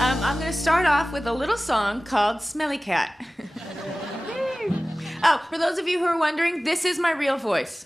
Um, I'm going to start off with a little song called Smelly Cat. oh, for those of you who are wondering, this is my real voice.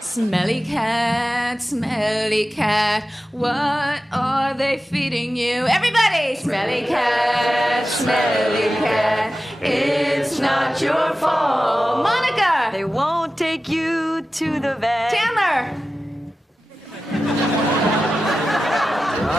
Smelly cat, smelly cat, what are they feeding you? Everybody! Smelly cat, smelly cat, it's not your fault. Monica! They won't take you to the vet.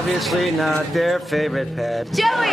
obviously not their favorite pet. Joey!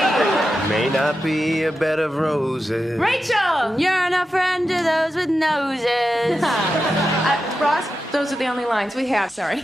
May not be a bed of roses. Rachel! You're not friend to those with noses. uh, Ross, those are the only lines we have, sorry.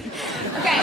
Okay.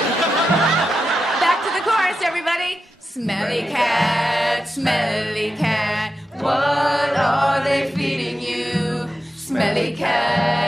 Back to the chorus, everybody. Smelly cat, smelly cat, what are they feeding you? Smelly cat.